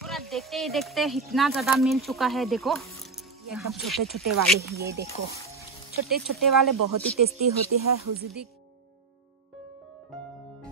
पूरा देखते ही देखते इतना ज़्यादा मिल चुका है, देखो। ये सब छोटे छोटे वाले, ये देखो। छोटे छोटे वाले बहुत ही टेस्टी होते हैं हुजूदी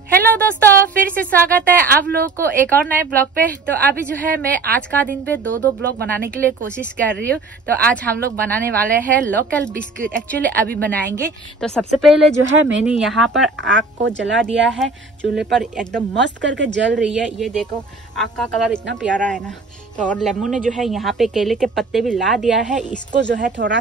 हेलो दोस्तों, फिर से स्वागत है आप लोगों को एक और नए ब्लॉग पे। तो अभी जो है, मैं आज का दिन पे दो दो ब्लॉग बनाने के लिए कोशिश कर रही हूँ। तो आज हम लोग बनाने वाले हैं लोकल बिस्किट। एक्चुअली अभी बनाएँगे। तो सबसे पहले जो है, मैंने यहाँ पर आग को जला दिया है। चूल्हे पर एकदम मस्त करके जल रही है। ये देखो, आग का कलर इतना प्यारा है ना। तो और लेमू ने जो है, यहाँ पे केले के पत्ते भी ला दिया है। इसको जो है, थोड़ा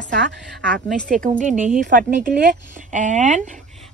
सा आग में सेकूँगी, नहीं फटने के लिए। एंड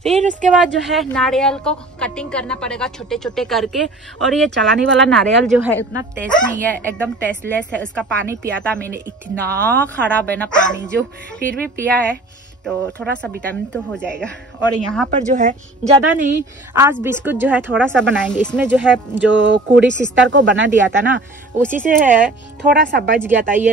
फिर उसके बाद जो है नारियल को कटिंग करना पड़ेगा छोटे छोटे करके। और ये चलाने वाला नारियल जो है उतना टेस्ट नहीं है, एकदम टेस्टलेस है। उसका पानी पिया था मैंने, इतना खराब है ना पानी जो फिर भी पिया है। तो थोड़ा सा विटामिन तो हो जाएगा। और यहाँ पर जो है, ज़्यादा नहीं, आज बिस्कुट जो है थोड़ा सा बनाएँगे। इसमें जो है, जो कूड़ी सिस्टर को बना दिया था ना, उसी से है थोड़ा सा बच गया था ये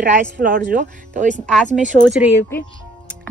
राइस फ्लोर जो। तो इस, आज मैं सोच रही हूँ कि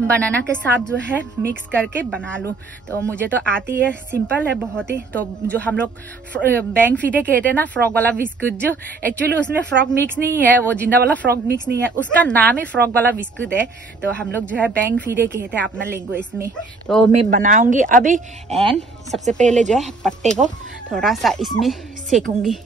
बनाना के साथ जो है मिक्स करके बना लूँ। तो मुझे तो आती है सिंपल है बहुत ही। तो जो हम लोग बैंक फीडे कहते हैं ना फ्रॉक वाला बिस्कुट जो एक्चुअली उसमें फ्रॉक मिक्स नहीं है, वो ज़िंदा वाला फ्रॉक मिक्स नहीं है, उसका नाम ही फ्रॉक वाला बिस्कुट है। तो हम लोग जो है बैंक फीडे कहते हैं अपना लैंग्वेज में। तो मैं बनाऊँगी अभी एंड सबसे पहले जो है पत्ते को थोड़ा सा इसमें सेकूँगी।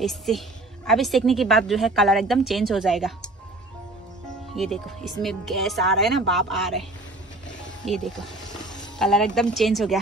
इससे, अभी सेकने के बाद जो है कलर एकदम चेंज हो जाएगा। ये देखो, इसमें गैस आ रहा है ना, बाप आ रहा है। ये देखो, कलर एकदम चेंज हो गया।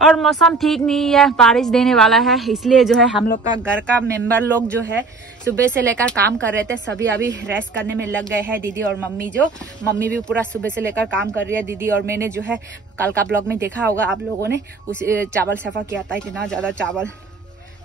और मौसम ठीक नहीं है, बारिश देने वाला है, इसलिए जो है हम लोग का घर का मेंबर लोग जो है सुबह से लेकर काम कर रहे थे, सभी अभी रेस्ट करने में लग गए हैं, दीदी और मम्मी जो। मम्मी भी पूरा सुबह से लेकर काम कर रही है, दीदी और मैंने जो है कल का ब्लॉग में देखा होगा आप लोगों ने, उस चावल सफ़ा किया था, इतना ज़्यादा चावल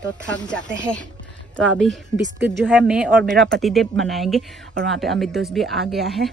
तो थक जाते हैं। तो अभी बिस्किट जो है मैं और मेरा पतिदेव बनाएँगे और वहाँ पे अमित दोस्त भी आ गया है।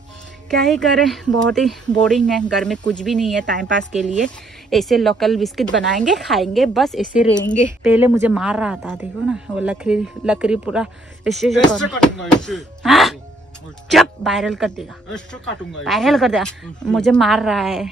क्या ही करें बहुत ही बोरिंग है घर में कुछ भी नहीं है टाइम पास के लिए। ऐसे लोकल बिस्किट बनाएँगे खाएँगे बस ऐसे रहेंगे। पहले मुझे मार रहा था देखो ना वो लकड़ी लकड़ी पूरा ऐसे हाँ? वायरल कर देगा। वायरल कर देगा। मुझे मार रहा है।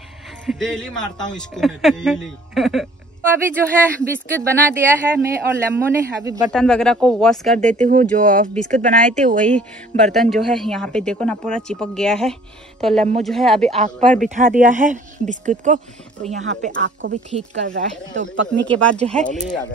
डेली मारता हूँ इसको मैं डेली तो अभी जो है बिस्किट बना दिया है। मैं और लेमो ने अभी बर्तन वगैरह को वॉश कर देती हूँ। जो बिस्किट बनाए थे, वही बर्तन जो है यहाँ पे देखो ना, पूरा चिपक गया है। तो लेमो जो है अभी आग पर बिठा दिया है बिस्किट को। तो यहाँ पे आग को भी ठीक कर रहा है। तो पकने के बाद जो है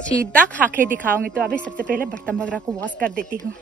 सीधा खाके दिखाऊँगी। तो अभी सबसे पहले बर्तन वगैरह को वॉश कर देती हूँ।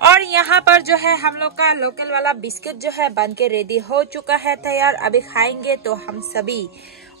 और यहाँ पर जो है हम लोग का लोकल वाला बिस्किट जो है बन के रेडी हो चुका है। तैयार अभी खाएँगे तो हम सभी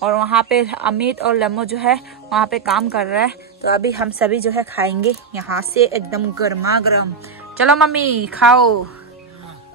और वहाँ पे अमित और लम्बो जो है वहाँ पे काम कर रहा है। तो अभी हम सभी जो है खाएँगे यहाँ से एकदम गर्मा गर्म चलो मम्मी खाओ।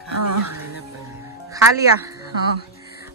हाँ खा लिया। हाँ।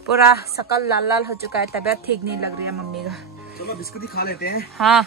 पूरा शकल लाल लाल हो चुका है तबीयत ठीक नहीं लग रही है मम्मी का। चलो बिस्कुट ही खा लेते हैं। हाँ।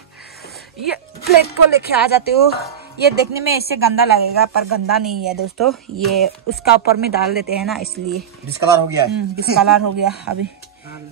ये प्लेट को लेके आ जाते हो। ये देखने में ऐसे गंदा लगेगा पर गंदा नहीं है दोस्तों। ये उसका ऊपर में डाल देते हैं ना इसलिए। डिस्कलर हो गया है। डिस्कलर हो गया अभी।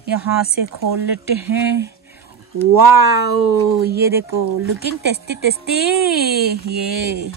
यहाँ से खोल लेते हैं। वाओ ये देखो लुकिंग टेस्टी टेस्टी ये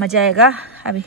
मज़ा आएगा अभी।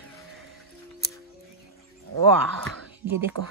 वाह ये देखो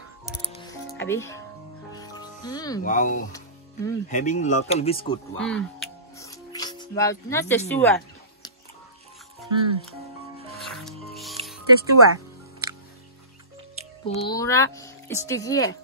अभी। हम्म wow hmm having local biscuit wow hmm इतना टेस्टी हुआ। हम्म टेस्टी हुआ। पूरा स्टिकी है।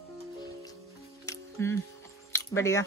बढ़िया।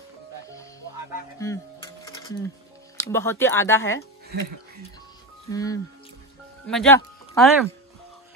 हम्म हम्म। बहुत ही आधा है। हम्म। मज़ा। अरे।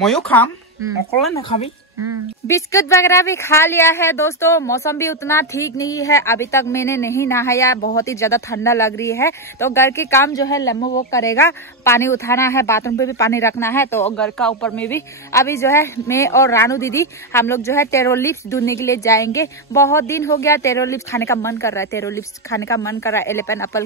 मयू खाम। अकले ना खाबी बिस्कुट वगैरह भी खा लिया है, दोस्तों। मौसम भी उतना ठीक नहीं है। अभी तक मैंने नहीं नहाया, बहुत ही ज़्यादा ठंडा लग रही है। तो घर के काम जो है, लम्बो वो करेगा। पानी उठाना है, बाथरूम पे भी पानी रखना है। तो घर का ऊपर में भी अभी जो है, मैं और रानू दीदी, हम लोग जो है टेरो लिप्स ढूँढने के लिए जाएँगे। बहुत दिन हो गया टेरो लिप्स खाने का मन कर रहा है। टेरो लिप्स खाने का मन कर रहा है एलेपन एप्पल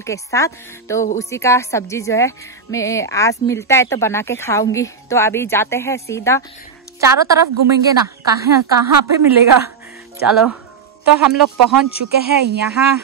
के साथ। तो उसी का सब्ज़ी जो है, मैं आज मिलता है तो बना के खाऊँगी। तो अभी जाते हैं सीधा चारों तरफ़ घूमेंगे ना, कहाँ कहाँ पे मिलेगा? चलो। तो हम लोग पहुँच चुके हैं यहाँ।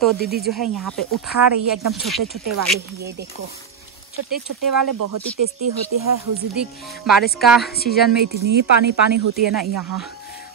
तो दीदी जो है यहाँ पे उठा रही है एकदम छोटे छोटे वाले। ये देखो छोटे छोटे वाले बहुत ही टेस्टी होते हैं। हुजूदी बारिश का सीज़न में इतनी पानी पानी होती है ना यहाँ।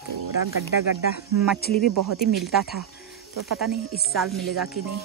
पूरा गड्ढा गड्ढा मछली भी बहुत ही मिलता था। तो पता नहीं इस साल मिलेगा कि नहीं।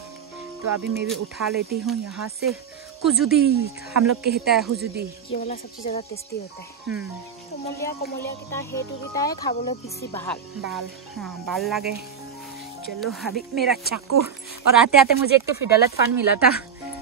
तो अभी मैं भी उठा लेती हूँ यहाँ से। कुजुदीक हम लोग कहता है हुजुदी ये वाला सबसे ज्यादा टेस्टी होता है हम्म কোমলীয়া কোমলীয়া কেইটা সেইটো কেইটাই খাবলৈ বেছি ভাল बाल हाँ बाल लगे चलो अभी मेरा चाकू और आते आते मुझे एक तो फिडलत फन मिला था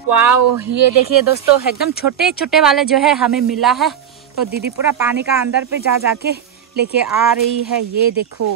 वाओ ये देखिए दोस्तों एकदम छोटे छोटे वाले जो है हमें मिला है तो दीदी पूरा पानी का अंदर पे जा जाके लेके आ रही है ये देखो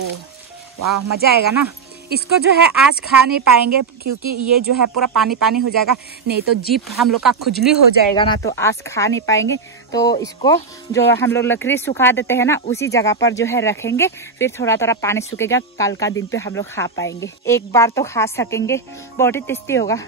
वाह मजा आएगा ना इसको जो है आज खा नहीं पाएँगे क्योंकि ये जो है पूरा पानी पानी हो जाएगा। नहीं तो जीप हम लोग का खुजली हो जाएगा ना तो आज खा नहीं पाएँगे। तो इसको जो हम लोग लकड़ी सुखा देते हैं ना, उसी जगह पर जो है रखेंगे। फिर थोड़ा थोड़ा पानी सूखेगा, कल का दिन पे हम लोग खा पाएँगे। एक बार तो खा सकेंगे, बहुत ही टेस्टी होगा।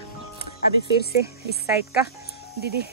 अभी फिर से इस साइड का दीदी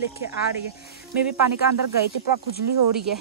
लेके आ रही है। मैं भी पानी का अंदर गई थी, पूरा खुजली हो रही है।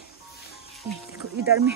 देखो, इधर में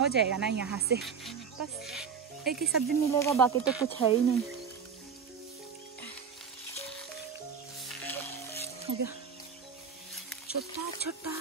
हो जाएगा ना यहाँ से। बस एक ही सब्ज़ी मिलेगा, बाकी तो कुछ है ही नहीं। छोटा छोटा।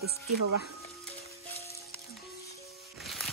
टेस्टी होगा।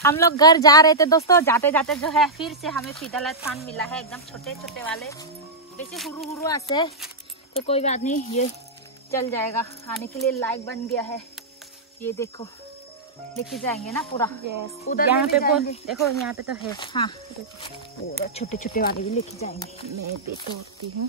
हम लोग घर जा रहे थे दोस्तों, जाते जाते जो है, फिर से हमें फिदल थान मिला है एकदम छोटे छोटे वाले। वैसे हुरु हुरु आसे तो कोई बात नहीं, ये चल जाएगा। खाने के लिए लायक बन गया है। ये देखो। लेके जाएँगे ना पूरा? उधर यहाँ पे बहुत देखो यहाँ पे तो है। हाँ। पूरा छोटे छोटे वाले भी लेके जाएँगे। मैं भी तोड़ती हूँ।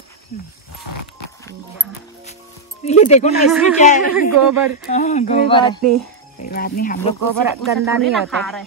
ये देखो ना इसमें क्या है? गोबर। बात नहीं। कोई बात नहीं हम लोग गोबर गंदा नहीं होता है।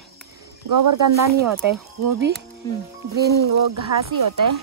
गोबर गंदा नहीं होता है। वो भी ग्रीन वो घास ही होता है।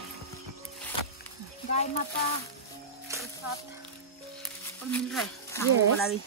गाय माता के साथ और मिल रहा है। हाँ, Yes. वो वाला भी।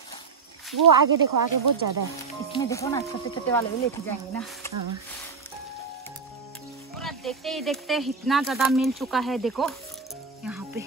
वो आगे देखो आगे बहुत ज़्यादा है। इसमें देखो ना छोटे छोटे वाले भी लेके जाएँगे ना। हाँ। पूरा देखते ही देखते इतना ज़्यादा मिल चुका है देखो यहाँ पे।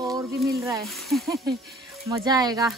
और भी मिल रहा है। मज़ा आएगा।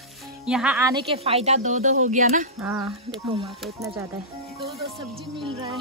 यहाँ आने के फ़ायदा दो दो हो गया ना। हाँ। देखो वहाँ पे इतना ज़्यादा है। दो दो सब्ज़ी मिल रहा है।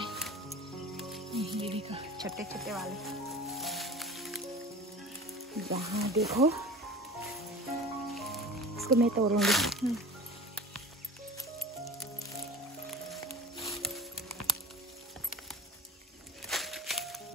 ये देखो छोटे छोटे वाले। यहाँ देखो। इसको मैं तोड़ूँगी।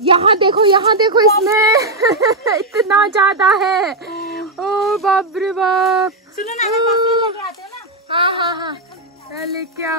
यहाँ देखो यहाँ देखो इसमें। इतना ज़्यादा है। ओ बाप रे बाप। हैं ना। हाँ हाँ हाँ। पहले क्या?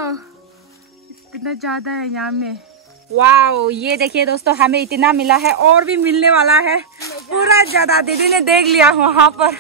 इतना ज़्यादा है यहाँ में। वाओ ये देखिए दोस्तों हमें इतना मिला है और भी मिलने वाला है। पूरा ज़्यादा दीदी ने देख लिया वहाँ पर।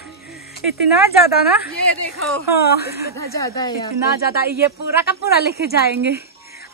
इतना ज़्यादा ना? ये देखो हाँ। इतना ज़्यादा है इतना ज़्यादा ये पूरा का पूरा लेके जाएँगे।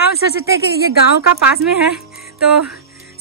हम सोचते हैं कि ये गाँव का पास में है तो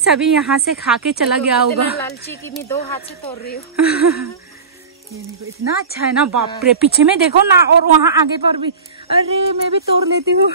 सभी यहाँ से खा के चला गया होगा। लालची की मैं दो हाथ से तोड़ रही हूँ। ये देखो इतना अच्छा है ना बाप रे पीछे में देखो ना और वहाँ आगे पर भी। अरे मैं भी तोड़ लेती हूँ।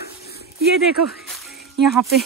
ये देखो यहाँ पे।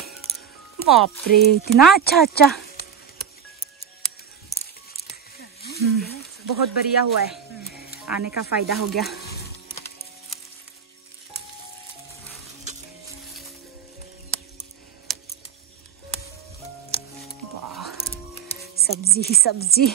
बाप रे इतना अच्छा अच्छा। हम्म, बहुत बढ़िया हुआ है। आने का फ़ायदा हो गया। सब्ज़ी ही सब्ज़ी।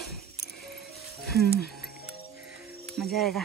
हम्म मज़ा आएगा।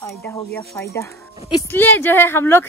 फ़ायदा हो गया, फ़ायदा। इसलिए जो है हम लोग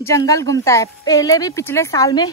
जंगल घूमता है। पहले भी पिछले साल में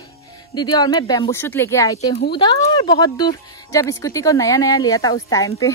दीदी और मैं बैम्बू शूट लेके आए थे। उधर बहुत दूर, जब स्कूटी को नया नया लिया था उस टाइम पे।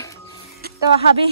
तो अभी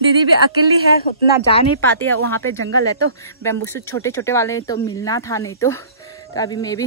दीदी भी अकेली है, उतना जा नहीं पाती है। वहाँ पे जंगल है तो बैम्बू शूट छोटे छोटे वाले तो मिलना था नहीं तो। तो अभी मैं भी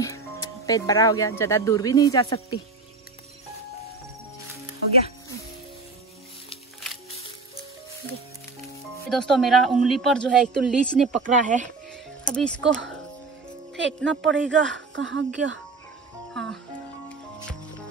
पेट बड़ा हो गया, ज़्यादा दूर भी नहीं जा सकती। हो गया? दोस्तों, मेरा उंगली पर जो है, एक तो लीच ने पकड़ा है। अभी इसको फेंकना पड़ेगा, कहाँ गया? हाँ।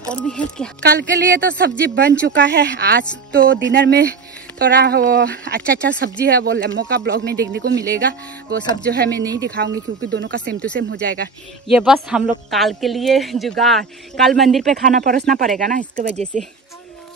और भी है क्या? कल के लिए तो सब्ज़ी बन चुका है। आज तो डिनर में थोड़ा वो अच्छा अच्छा सब्ज़ी है, वो लेमो का ब्लॉग में देखने को मिलेगा। वो सब जो है मैं नहीं दिखाऊँगी क्योंकि दोनों का सेम टू सेम हो जाएगा। ये बस हम लोग काल के लिए जुगाड़। कल मंदिर पे खाना परोसना पड़ेगा ना इसके वजह से।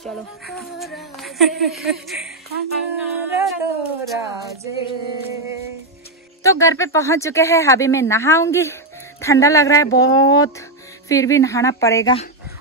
चलो। तो घर पे पहुँच चुके हैं, अभी मैं नहाऊँगी। ठंडा लग रहा है बहुत। फिर भी नहाना पड़ेगा।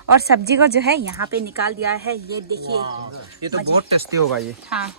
और सब्ज़ी को जो है यहाँ पे निकाल दिया है। ये देखिए। ये तो बहुत टेस्टी होगा ये। हाँ।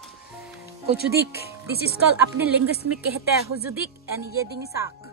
कुचुदिक दिस इज़ कॉल अपने लैंग्वेज में कहते हैं हुजुदिक। एंड ये दिंग साग।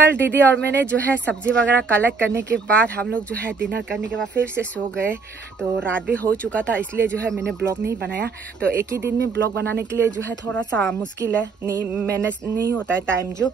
कल दीदी और मैंने जो है सब्ज़ी वगैरह कलेक्ट करने के बाद हम लोग जो है डिनर करने के बाद फिर से सो गए। तो रात भी हो चुका था, इसलिए जो है मैंने ब्लॉग नहीं बनाया। तो एक ही दिन में ब्लॉग बनाने के लिए जो है थोड़ा सा मुश्किल है, नहीं मैनेज नहीं होता है टाइम जो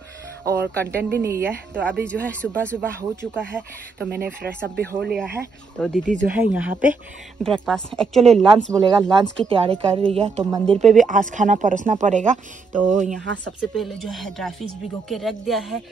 और कंटेंट भी नहीं है। तो अभी जो है सुबह सुबह हो चुका है तो मैंने फ्रेशअप भी हो लिया है। तो दीदी जो है यहाँ पे ब्रेकफास्ट एक्चुअली लंच बोलेगा लंच की तैयारी कर रही है। तो मंदिर पे भी आज खाना परोसना पड़ेगा। तो यहाँ सबसे पहले जो है ड्राई फ़िश भिगो के रख दिया है।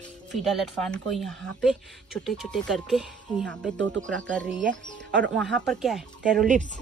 फीडल इरफान को यहाँ पे छोटे छोटे करके यहाँ पे दो टुकड़ा कर रही है। और वहाँ पर क्या है? टेरोलिप्स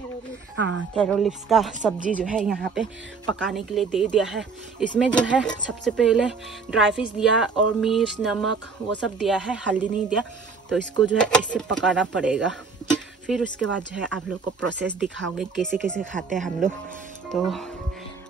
हाँ टेरोलिप्स का सब्ज़ी जो है यहाँ पे पकाने के लिए दे दिया है। इसमें जो है सबसे पहले ड्राई फ़िश दिया और मिर्च, नमक, वो सब दिया है। हल्दी नहीं दिया तो इसको जो है इससे पकाना पड़ेगा। फिर उसके बाद जो है आप लोग को प्रोसेस दिखाओगे कैसे कैसे खाते हैं हम लोग। तो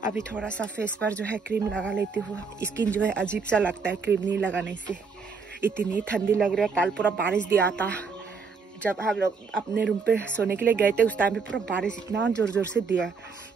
अभी थोड़ा सा फेस पर जो है क्रीम लगा लेती हूँ। स्किन जो है अजीब सा लगता है क्रीम नहीं लगाने से। इतनी ठंडी लग रही है, कल पूरा बारिश दिया था जब हम लोग अपने रूम पे सोने के लिए गए थे, उस टाइम पे पूरा बारिश इतना ज़ोर ज़ोर से दिया।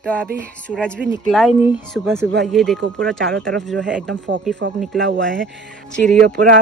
तो अभी सूरज भी निकला ही नहीं सुबह सुबह ये देखो, पूरा चारों तरफ़ जो है एकदम फॉकी फॉक निकला हुआ है। चिड़िया पूरा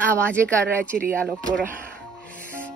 आवाज़ें कर रहा है, चिड़िया लोग पूरा।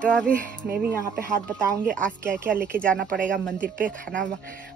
तो अभी मैं भी यहाँ पे हाथ बताऊँगी, आज क्या क्या लेके जाना पड़ेगा, मंदिर पे खाना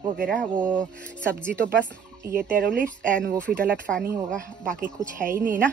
वगैरह, वो सब्ज़ी तो बस ये टेरोलिप्स एंड वो फिडलट फानी होगा, बाकी कुछ है ही नहीं ना।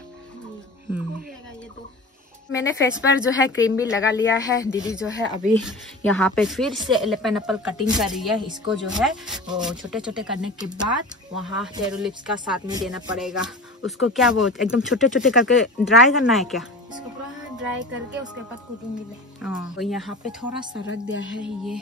मैंने फेस पर जो है क्रीम भी लगा लिया है। दीदी जो है अभी यहाँ पे फिर से एलेपन एप्पल कटिंग कर रही है। इसको जो है वो छोटे छोटे करने के बाद वहाँ टेरोलिप्स का साथ में देना पड़ेगा। उसको क्या वो एकदम छोटे छोटे करके ड्राई करना है क्या? इसको पूरा ड्राई करके उसके बाद कुकिंग मिले हाँ। तो यहाँ पे थोड़ा सा रख दिया है ये।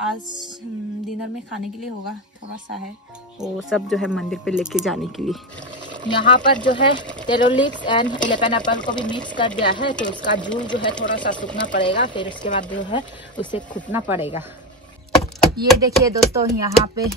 आज डिनर में खाने के लिए होगा। थोड़ा सा है। वो सब जो है मंदिर पे लेके जाने के लिए। यहाँ पर जो है टेरोलिक्स एंड इलेवन एप्पल को भी मिक्स कर दिया है तो उसका जूल जो है थोड़ा सा सूखना पड़ेगा, फिर उसके बाद जो है उसे खुटना पड़ेगा। ये देखिए दोस्तों, यहाँ पे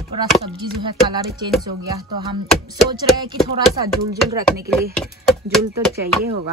थोड़ा सब्ज़ी जो है कलर चेंज हो गया तो हम सोच रहे हैं कि थोड़ा सा झूल झूल रखने के लिए झूल तो चाहिए होगा,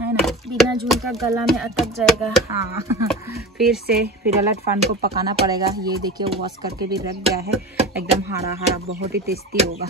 है ना? बिना झूल का गला में अटक जाएगा हाँ। फिर से, फिर अलट फान को पकाना पड़ेगा। ये देखिए वॉश करके भी रख गया है, एकदम हरा हरा बहुत ही टेस्टी होगा।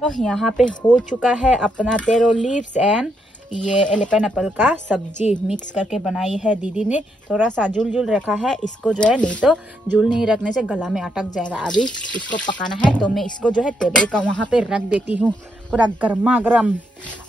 तो यहाँ पे हो चुका है अपना तेरो लीव्स एंड ये एलिपेन एप्पल का सब्ज़ी मिक्स करके बनाई है दीदी ने। थोड़ा सा जुल जुल रखा है, इसको जो है नहीं तो जुल नहीं रखने से गला में अटक जाएगा। अभी इसको पकाना है तो मैं इसको जो है टेबल का वहाँ पे रख देती हूँ, पूरा गर्मा गर्म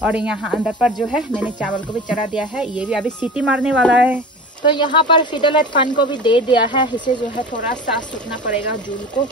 और यहाँ अंदर पर जो है मैंने चावल को भी चढ़ा दिया है, ये भी अभी सीटी मारने वाला है। तो यहाँ पर फिडल फन को भी दे दिया है, इसे जो है थोड़ा सा सूखना पड़ेगा जूल को।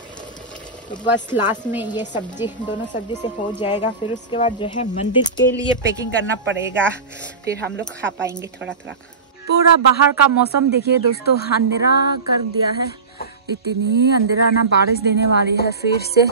तो बस लास्ट में ये सब्ज़ी, दोनों सब्ज़ी से हो जाएगा। फिर उसके बाद जो है मंदिर के लिए पैकिंग करना पड़ेगा। फिर हम लोग खा पाएँगे थोड़ा थोड़ा पूरा बाहर का मौसम देखिए दोस्तों, अंधेरा कर दिया है। इतनी अंधेरा ना बारिश देने वाली है फिर से।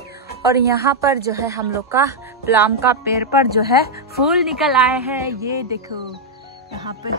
और यहाँ पर जो है हम लोग का प्लाम का पेड़ पर जो है फूल निकल आए हैं। ये देखो, यहाँ पे,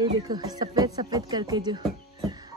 ये देखो सफ़ेद सफ़ेद करके जो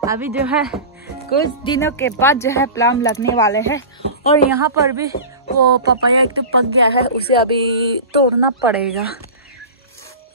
अभी जो है, कुछ दिनों के बाद जो है प्लाम लगने वाले हैं। और यहाँ पर भी वो पपाया एक तो पक गया है, उसे अभी तोड़ना पड़ेगा।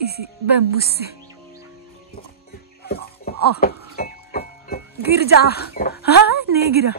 इसी बेम्बू से। गिर जा। हाँ नहीं गिरा।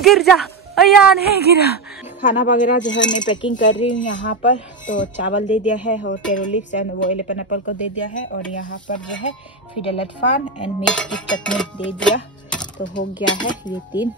गिर जा। यार, नहीं गिरा। खाना वगैरह जो है मैं पैकिंग कर रही हूँ यहाँ पर। तो चावल दे दिया है और टेरोलिप्स एंड वो एलेपन एप्पल को दे दिया है और यहाँ पर जो है फिडल अटफान एंड मिर्च की चटनी दे दिया। तो हो गया है ये तीन।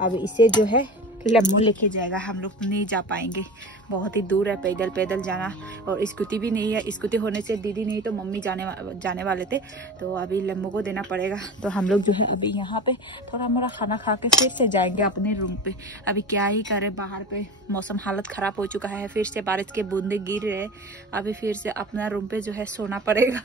अब इसे जो है लम्बू लेके जाएगा, हम लोग नहीं जा पाएँगे। बहुत ही दूर है पैदल पैदल जाना। और स्कूटी भी नहीं है। स्कूटी होने से दीदी नहीं तो मम्मी जाने वा, जाने वाले थे। तो अभी लम्बू को देना पड़ेगा। तो हम लोग जो है अभी यहाँ पे थोड़ा मोड़ा खाना खा के फिर से जाएँगे अपने रूम पे। अभी क्या ही करें बाहर पे मौसम हालत ख़राब हो चुका है। फिर से बारिश के बूंदे गिर रहे अभी फिर से अपना रूम पे जो है सोना पड़ेगा।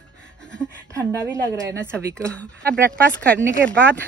ठंडा भी लग रहा है ना सभी को। ब्रेकफास्ट करने के बाद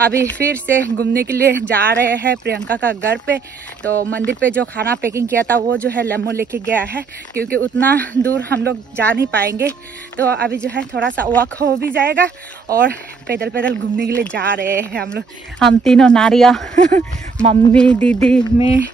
अभी फिर से घूमने के लिए जा रहे हैं प्रियंका का घर पे। तो मंदिर पे जो खाना पैकिंग किया था, वो जो है लेमो लेके गया है, क्योंकि उतना दूर हम लोग जा नहीं पाएँगे। तो अभी जो है थोड़ा सा वॉक हो भी जाएगा और पैदल पैदल घूमने के लिए जा रहे हैं हम लोग। हम तीनों नारिया, मम्मी, दीदी में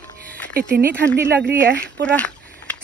इतनी ठंडी लग रही है, पूरा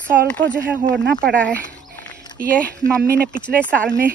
सॉल को जो है होना पड़ा है। ये मम्मी ने पिछले साल में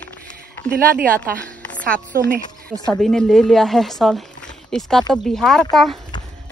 दिला दिया था सात सौ में। तो सभी ने ले लिया है सॉल इसका तो बिहार का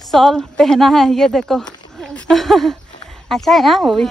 सॉल पहना है, ये देखो। अच्छा है ना वो भी?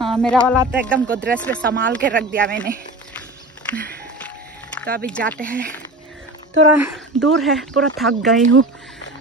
हाँ मेरा वाला तो एकदम गोदरेज में संभाल के रख दिया मैंने। तो अभी जाते हैं। थोड़ा दूर है, पूरा थक गई हूँ।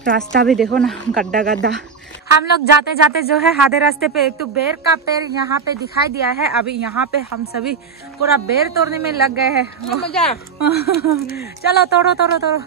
रास्ता भी देखो ना गड्ढा गड्ढा। हम लोग जाते जाते जो है आधे रास्ते पे एक तो बेर का पेड़ यहाँ पे दिखाई दिया है। अभी यहाँ पे हम सभी पूरा बेर तोड़ने में लग गए हैं। चलो तोड़ो तोड़ो तोड़ो।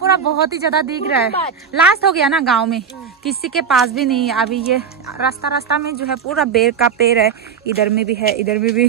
पूरा बहुत ही ज़्यादा दिख रहा है। लास्ट हो गया ना गाँव में। किसी के पास भी नहीं है। अभी ये रास्ता रास्ता में जो है पूरा बेर का पेड़ है। इधर में भी है इधर में भी।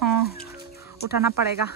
हाँ उठाना पड़ेगा।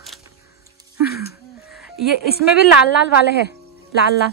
ये इसमें भी लाल लाल वाले हैं। लाल लाल।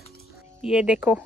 ये देखो,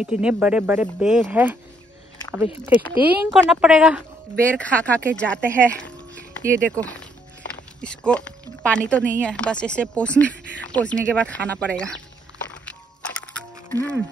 इतने बड़े बड़े बेर है। अभी टेस्टिंग करना पड़ेगा। बेर खा खा के जाते हैं। ये देखो, इसको पानी तो नहीं है, बस इसे पोसने पोसने के बाद खाना पड़ेगा। हम्म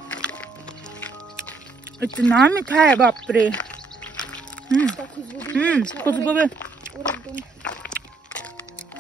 इतना मीठा है बाप रे हम्म हम्म खुशबू भी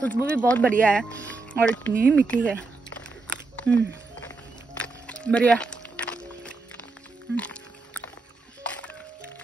खुशबू भी बहुत बढ़िया है और इतनी मीठी है। बढ़िया।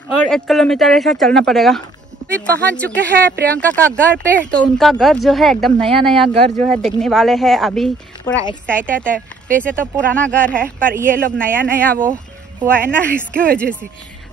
और एक किलोमीटर ऐसा चलना पड़ेगा। अभी पहुँच चुके हैं प्रियंका का घर पे। तो उनका घर जो है एकदम नया नया घर जो है देखने वाले हैं। अभी पूरा एक्साइटेड है। वैसे तो पुराना घर है पर ये लोग नया नया वो हुआ है ना इसके वजह से।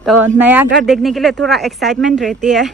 तो नया घर देखने के लिए थोड़ा एक्साइटमेंट रहती है।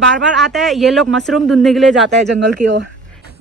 बार बार आता है ये लोग मशरूम ढूँढने के लिए जाता है जंगल की ओर।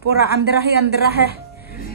पूरा अंदरा ही अंदरा है।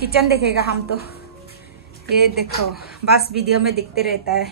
किचन देखेगा हम तो। ये देखो, बस वीडियो में दिखते रहता है।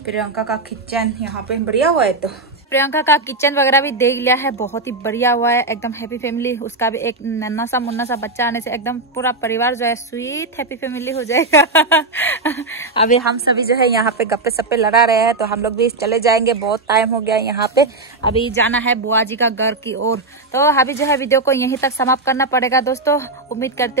प्रियंका का किचन यहाँ पे बढ़िया हुआ है तो। प्रियंका का किचन वगैरह भी देख लिया है, बहुत ही बढ़िया हुआ है, एकदम हैप्पी फैमिली उसका भी एक नन्ना सा मुन्ना सा बच्चा आने से एकदम पूरा परिवार जो है स्वीट हैप्पी फैमिली हो जाएगा। अभी हम सभी जो है यहाँ पे गप्पे सप्पे लड़ा रहे हैं तो हम लोग भी चले जाएँगे, बहुत टाइम हो गया यहाँ पे। अभी जाना है बुआ जी का घर की ओर। तो अभी जो है वीडियो को यहीं तक समाप्त करना पड़ेगा दोस्तों। उम्मीद करते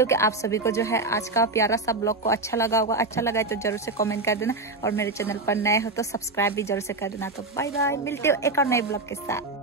हो कि आप सभी को जो है आज का प्यारा सा ब्लॉग को अच्छा लगा होगा। अच्छा लगा है तो ज़रूर से कमेंट कर देना और मेरे चैनल पर नए हो तो सब्सक्राइब भी ज़रूर से कर देना। तो बाय बाय मिलते हो एक और नए ब्लॉग के साथ